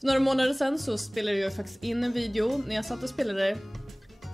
För några månader sedan så spelade jag faktiskt in en video när jag satt och spelade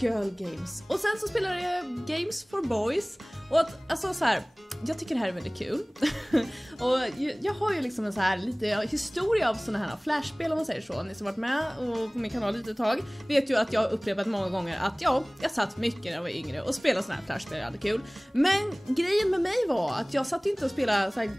Girl Games. Och sen så spelade jag Games for Boys. Och att, alltså så här, jag tycker det här är väldigt kul. och jag, jag har ju liksom en så här lite historia av såna här flashspel om man säger så. Ni som varit med och på min kanal lite tag vet ju att jag har upprepat många gånger att ja, jag satt mycket när jag var yngre och spelade såna här flashspel, jag hade kul. Men grejen med mig var att jag satt inte och spelade så här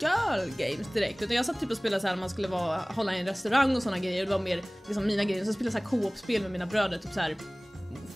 girl games direkt utan jag satt typ och spelade såhär när man skulle vara, hålla i en restaurang och såna grejer det var mer liksom mina grejer. Så jag spelade såhär co-op-spel med mina bröder, typ såhär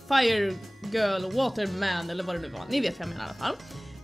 Fire Girl Waterman eller vad det nu var. Ni vet vad jag menar i alla fall.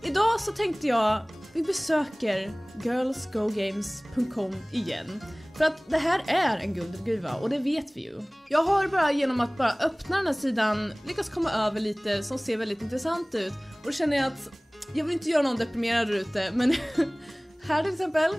Idag så tänkte jag vi besöker girlsgogames.com igen. För att det här är en guldgruva och det vet vi ju. Jag har bara genom att bara öppna den här sidan lyckats komma över lite som ser väldigt intressant ut. Och då känner jag att jag vill inte göra någon deprimerad där ute men här till exempel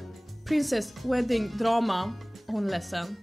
Princess Wedding Drama. Hon är ledsen.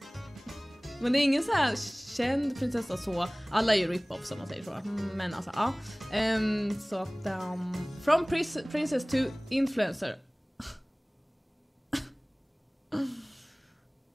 Men det är ingen så här känd prinsessa så. Alla är ju rip-offs om man säger så. Men alltså ja. Um, så att um, From princess to influencer.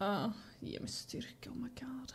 uh, ge mig styrka, oh my god.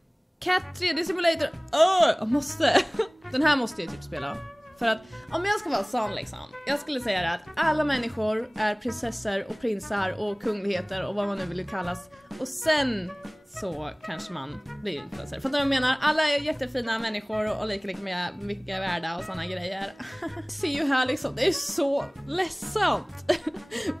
Cat 3D Simulator, uh, jag måste! Den här måste jag typ spela. För att om jag ska vara sån liksom, jag skulle säga det att alla människor är prinsessor och prinsar och kungligheter och vad man nu vill kallas. Och sen så kanske man blir influencer. För att jag menar, alla är jättefina människor och lika, lika mycket värda och såna grejer. Ser ju här liksom, det är så ledsamt!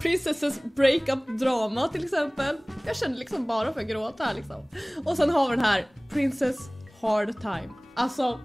Princesses breakup drama till exempel. Jag känner liksom bara för att gråta liksom. Och sen har vi den här Princess hard time. Alltså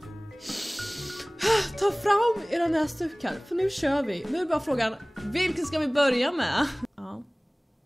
Ta fram era näsdukar, för nu kör vi. Nu är bara frågan, vilken ska vi börja med? Ja,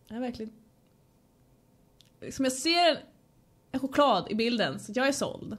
det är verkligen... Som jag ser en choklad i bilden, så jag är såld.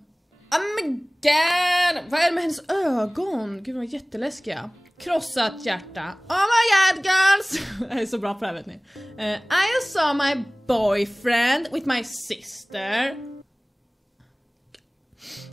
Oh my god! Vad är det med hennes ögon? Gud, de är jätteläskiga. Krossat hjärta. Oh my god girls! jag är så bra på det här vet ni. Uh, I saw my boyfriend with my sister.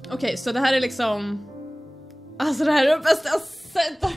Okej, okay, så det här är liksom Alltså det här är det bästa jag sett!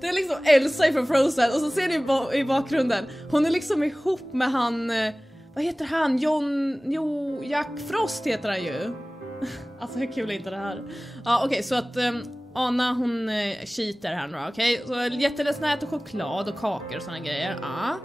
Det är liksom Elsa ifrån Frozen och så ser ni i bakgrunden, hon är liksom ihop med han, eh, vad heter han? John, jo, Jack Frost heter han ju. Alltså hur kul är inte det här? Ja okej okay, så att um, Anna hon eh, uh, cheatar här nu okej? Okay? Så jätteledsen äter choklad och kakor och såna grejer, ja.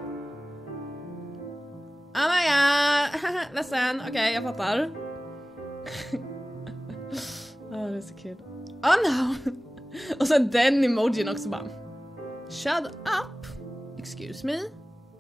Oh my god, ledsen, okej okay, jag fattar. Ja oh, det är så kul. Oh no! Och sen den emojin också bara Shut up! Excuse me?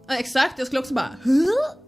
Ja, exakt, jag skulle också bara huh?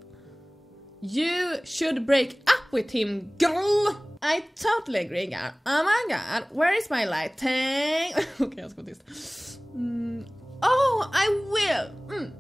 You should break up with him girl! I totally agree girl. Oh my god, where is my lighting? Okej okay, jag ska vara tyst. Mm. Oh, I will! Mm.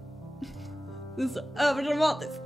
Det är så överdramatiskt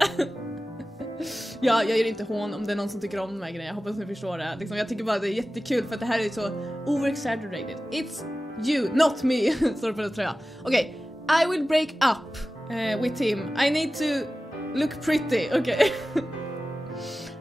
jag, jag gör inte hån om det är någon som tycker om de här grejerna, jag hoppas ni förstår det. Liksom, jag tycker bara det är jättekul för att det här är så overexaggerated. It's you, not me, står det på den tröja. Okej, okay. I will break up uh, with him. I need to look pretty, okej. Okay.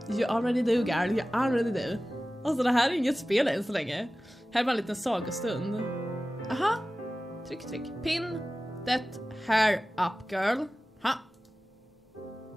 you already do girl, you already do. Alltså det här är inget spel än så länge. Här är bara en liten sagostund. Aha, tryck tryck. Pin that hair up girl. Ha.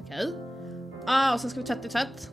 Okej. Okay. Ah, och sen ska vi tvätta i tvätt.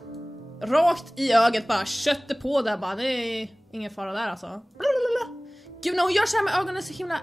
Rakt i ögat bara, kötte på där bara, det är ingen fara där alltså. Blablabla. Gud när hon gör så här med ögonen är så himla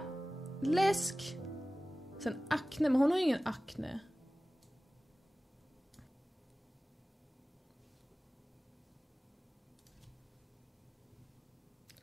läsk. Sen akne, men hon har ju ingen akne.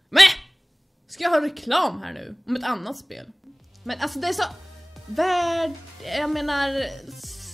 Men! Ska jag ha reklam här nu? Om ett annat spel? Men alltså det är så... Värd... Jag menar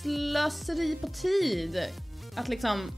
slöseri på tid. Att liksom,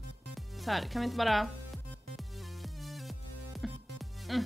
så här, kan vi inte bara... Mm.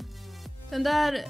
Den där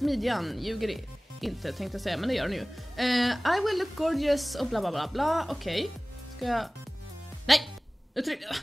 midjan ljuger inte tänkte jag säga, men det gör den ju. Uh, I will look gorgeous och bla bla bla bla, okej. Okay. Ska jag... Nej! Nu trycker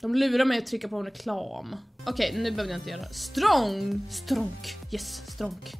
De lurar mig att trycka på en reklam. Okej, okay, nu behöver jag inte göra det. Strong! Stronk! Yes, stronk.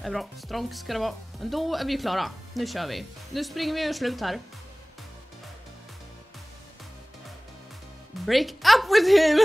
Det är bra, stronk ska det vara. Men då är vi ju klara. Nu kör vi. Nu springer vi och slut här. Break up with him!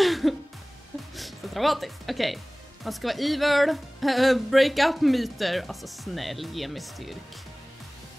Så dramatiskt. Okej. Okay. Man ska vara evil. Eh, break up myter. Alltså snäll, ge mig styrk.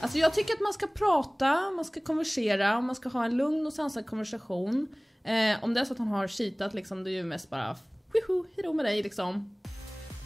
Alltså jag tycker att man ska prata, man ska konversera, och man ska ha en lugn och sansad konversation. Eh, om det är så att han har cheatat liksom, det är ju mest bara Woho, hejdå med dig liksom.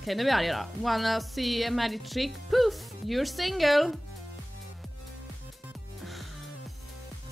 Okej, okay, nu är vi arga då. Wanna see a magic trick? Poof! You're single!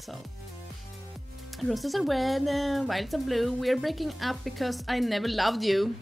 So. Roses are red, uh, violets are blue, we're breaking up because I never loved you.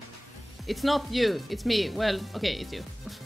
It's not you, it's me. Well, okay, it's you.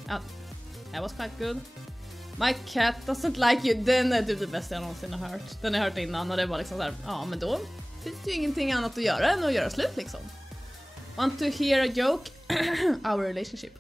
Uh, that was quite good. My cat doesn't like you. Den är typ det bästa jag någonsin har hört. Den har jag hört innan och det var liksom såhär, ja men då finns det ju ingenting annat att göra än att göra slut liksom. Want to hear a joke? Our relationship.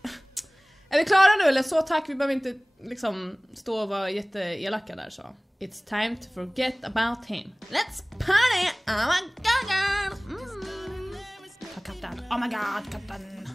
Är vi klara nu eller? Så tack, vi behöver inte liksom stå och vara jätteelaka där så. It's time to forget about him. Let's party! Oh my god girl! Mm. Ta katten. Oh my god katten.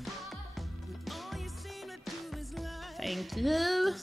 Thank you.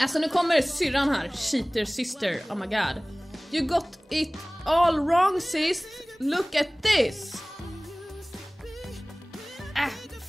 Alltså nu kommer syrran här, cheater sister, oh my god. You got it all wrong sis, look at this!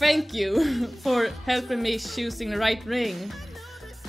Thank you for helping me choosing the right ring.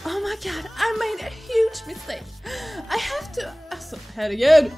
Oh my god, I made a huge mistake. I have to... Alltså herregud!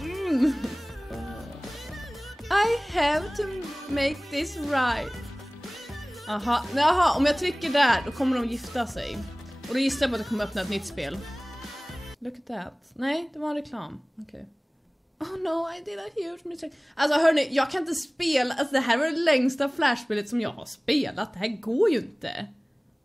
Mm. I have to make this right. Aha, jaha, om jag trycker där då kommer de gifta sig. Och då gissar jag på att det kommer öppna ett nytt spel. Look at that. Nej, det var en reklam. Okej. Okay. Oh no, I did a huge mistake. Alltså hörni, jag kan inte spela, alltså det här var det längsta flashspelet som jag har spelat. Det här går ju inte.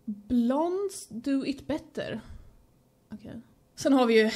Blondes do it better. Okej. Okay. Sen har vi ju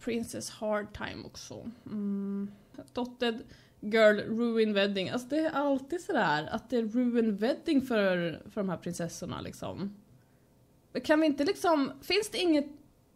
Princess Hard Time också. Mm. Dotted Girl Ruin Wedding. Alltså det är alltid sådär att det är Ruin Wedding för, för de här prinsessorna liksom. Kan vi inte liksom, finns det inget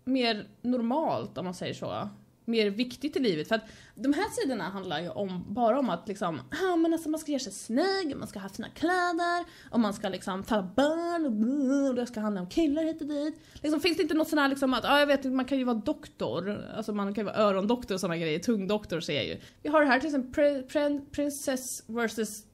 mer normalt om man säger så? Mer viktigt i livet? För att de här sidorna handlar ju om, bara om att liksom, ah, men alltså man ska göra sig snygg, man ska ha fina kläder, och man ska liksom ta barn, och, och det ska handla om killar hit och dit. Liksom, finns det inte något sånt här liksom att, ja ah, jag vet man kan ju vara doktor, alltså man kan ju vara örondoktor och sådana grejer, tungdoktor ser jag ju. Vi har det här till exempel Princess vs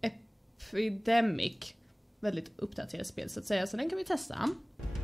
Epidemic väldigt uppdaterat spel så att säga, så den kan vi testa.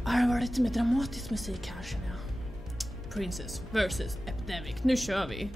Ja det var lite mer dramatisk musik här känner jag. Princess vs Epidemic. Nu kör vi.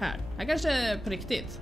Här. Här kanske är på riktigt.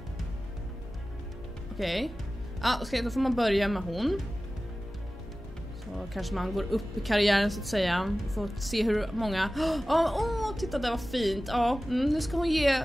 Okej. Okay. Ah, okay, då får man börja med hon. Så kanske man går upp i karriären så att säga. Får se hur många... Åh, oh, oh, titta det var fint. Ja, mm, nu ska hon ge...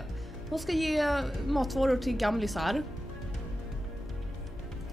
Hon ska ge matvaror till gamlisar.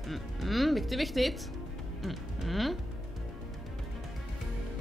Mm, mm, viktigt, viktigt. Mm, mm.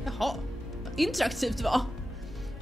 Jaha, interaktivt va?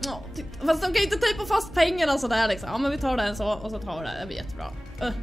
Ja, typ. fast de kan ju inte tejpa fast pengarna sådär liksom. Ja men vi tar den så och så tar vi det, det blir jättebra. Uh.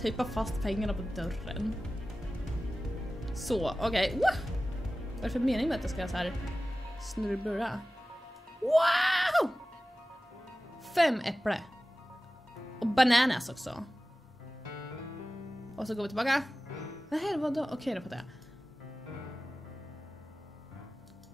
Tejpa fast pengarna på dörren. Så, okej. Okay. Vad är det för mening med att jag ska så här snurrburra? Wow! Fem äpple. Och bananas också. Och så går vi tillbaka. Nej, vadå? Okej, okay, då fattar jag.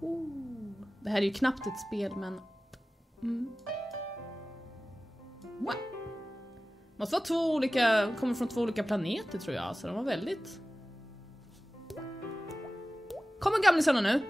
Oh. Det här är ju knappt ett spel, men... Mm. Wow. Måste vara två olika, kommer från två olika planeter tror jag, så de var väldigt... Kommer gamlisarna nu?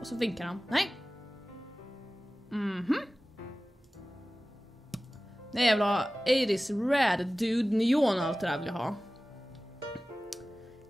Och så vinkar han. Nej. Mhm. Mm Nej jag vill ha 80s rad dude neon och allt det där vill jag ha.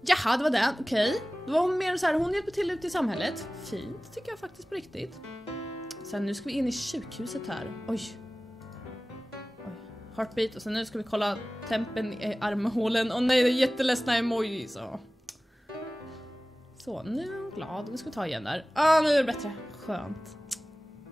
Jaha, det var det. Okej. Okay. Det var mer så här, hon hjälper till ute i samhället. Fint tycker jag faktiskt på riktigt. Sen nu ska vi in i sjukhuset här. Oj. Oj. Heartbeat och sen nu ska vi kolla tempen i armhålen. Åh nej, det är jätteledsna emojis. Så. så, nu är hon glad. Nu ska vi ta igen där. Ah, nu är det bättre. Skönt.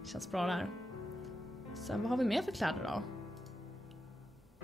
Känns bra där. Sen vad har vi mer för kläder då?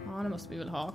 Ja, det måste vi väl ha.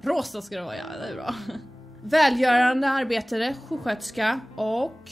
Rosa ska det vara, ja det är bra. Välgörande arbetare, sjuksköterska och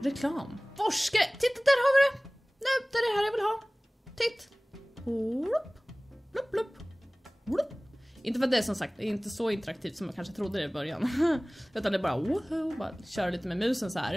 reklam. Forskare! Titta där har vi det! Nej, det är det här jag vill ha. Titt! Blup, blup, blup, blup. Inte för att det är som sagt inte så interaktivt som jag kanske trodde i början. Utan det är bara woho, bara köra lite med musen så här.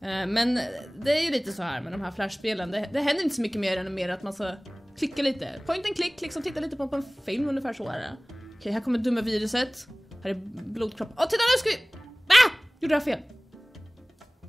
Eh, men det är ju lite så här med de här flashspelen. Det, det händer inte så mycket mer än mer att man ska klicka lite. Point and click, liksom titta lite på, på en film ungefär så är det. Okej, här kommer dumma viruset. Här är blodkropp. Åh, titta nu ska vi... Ah! Gjorde jag fel?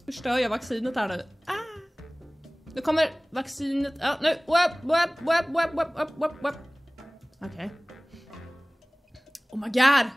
Förstör jag vaccinet här nu? Ah! Nu kommer vaccinet... Ja, ah, nu! Okej. Okay. Oh my god!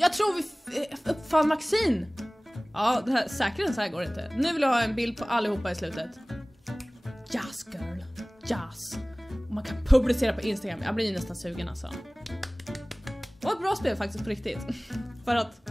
Jag tror vi eh, uppfann vaccin! Ja, det här, säkert så här går det inte. Nu vill jag ha en bild på allihopa i slutet. Yes girl, yes! Och man kan publicera på Instagram, jag blir nästan sugen alltså. Det var ett bra spel faktiskt på riktigt. För att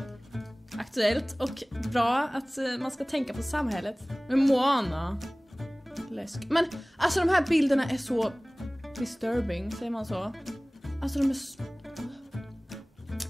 aktuellt och bra att eh, man ska tänka på samhället. Men Moana. Läsk. Men alltså de här bilderna är så disturbing, säger man så? Alltså de är så...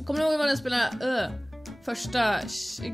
Kommer ni ihåg vad den spelade? Uh, första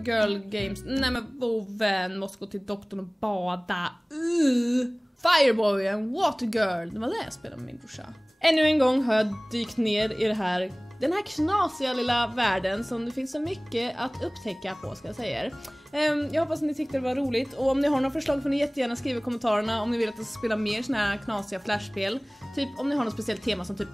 girl games. Nej men vovven måste gå till doktorn och bada. Uh. Fireboy and WATERGIRL Det var det jag spelade med min brorsa. Ännu en gång har jag dykt ner i det här den här knasiga lilla världen som det finns så mycket att upptäcka på ska jag säga er. Ehm, jag hoppas att ni tyckte det var roligt och om ni har några förslag får ni jättegärna skriva i kommentarerna om ni vill att jag ska spela mer såna här knasiga flashspel. Typ om ni har något speciellt tema som typ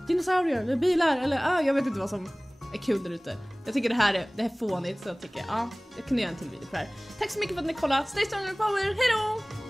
dinosaurier eller bilar eller ah, jag vet inte vad som är kul där ute. Jag tycker det här är, det här är fånigt så jag tycker ja, jag kunde göra en till video på det här. Tack så mycket för att ni kollade, stay strong and power, hejdå!